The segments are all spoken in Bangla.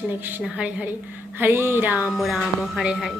কৃষ্ণ কৃষ্ণ, হরে হরে। হরে রাম রাম, হরে হরে।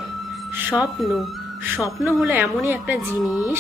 স্বপ্ন স্বপ্ন হলো এমনই একটা জিনিস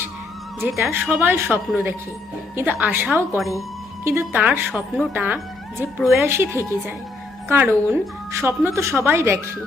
যেটা সবাই স্বপ্ন দেখে, কিন্তু আশাও করে। কিন্তু তার স্বপ্নটা যে প্রয়াসই থেকে যায়। কারণ স্বপ্ন তো সবাই দেখে।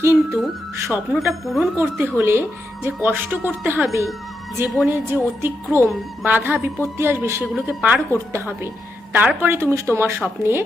কিন্তু স্বপ্নটা পূরণ করতে হলে যে কষ্ট করতে হবে, জীবনের যে অতিক্রম, বাধা, বিপত্তি আসবে, সেগুলোকে পার করতে হবে। তারপরে তুমি তোমার স্বপ্নে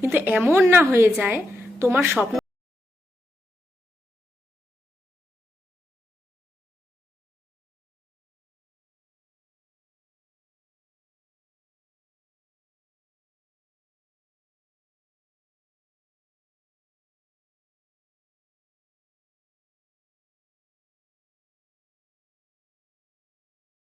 কিন্তু এমন না হয়ে যায় তোমার স্বপ্ন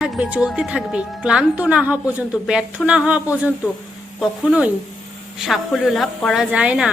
থাকবে, চলতে থাকবে, ক্লান্ত না হওয়া পর্যন্ত, ব্যর্থ না হওয়া পর্যন্ত কখনোই সাফল্য লাভ করা যায় না।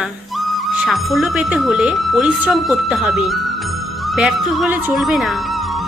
সাফল্য পেতে হলে পরিশ্রম করতে হবে। ব্যর্থ হলে চলবে না।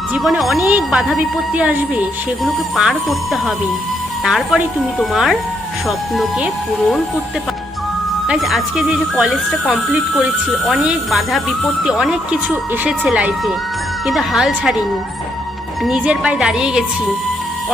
জীবনে অনেক বাধা বিপত্তি আসবে, সেগুলোকে পার করতে হবে। তারপরে তুমি তোমার স্বপ্নকে পূরণ করতে পারবে গাইজ আজকে যে কলেজটা কমপ্লিট করেছি, অনেক বাধা বিপত্তি, অনেক কিছু এসেছে লাইফে কিন্তু হাল ছাড়িনি। নিজের পায়ে দাঁড়িয়ে গেছি।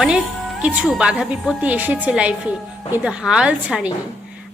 অনেক কিছু বাধা বিপত্তি এসেছে লাইফে কিন্তু হাল ছাড়িনি।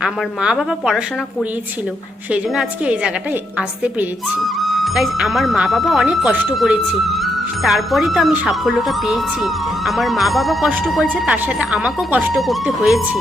আমার মা বাবা পড়াশোনা করিয়েছিল, সেই জন্য আজকে এই জায়গাটায় আসতে পেরেছি। তাই আমার মা বাবা অনেক কষ্ট করেছে। তারপরে তো আমি সাফল্যটা পেয়েছি। আমার মা বাবা কষ্ট করেছে, তার সাথে আমাকেও কষ্ট করতে হয়েছে।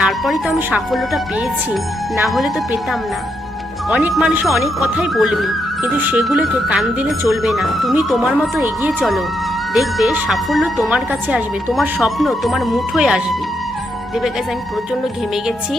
তারপরে তো আমি সাফল্যটা পেয়েছি, না হলে তো পেতাম না। অনেক মানুষ অনেক কথাই বলবে, কিন্তু সেগুলোকে কান দিলে চলবে না। তুমি তোমার মতো এগিয়ে চলো। দেখবে সাফল্য তোমার কাছে আসবে, তোমার স্বপ্ন তোমার মুঠোয় আসবে। দেবে গাছ আমি প্রচণ্ড ঘেমে গেছি।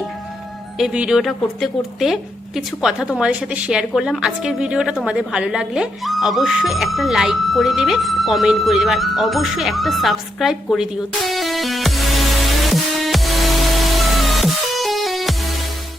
এই ভিডিওটা করতে করতে কিছু কথা তোমাদের সাথে শেয়ার করলাম। আজকের ভিডিওটা তোমাদের ভালো লাগলে অবশ্যই একটা লাইক করে দেবে কমেন্ট করে দেবে, আর অবশ্যই একটা সাবস্ক্রাইব করে দিও।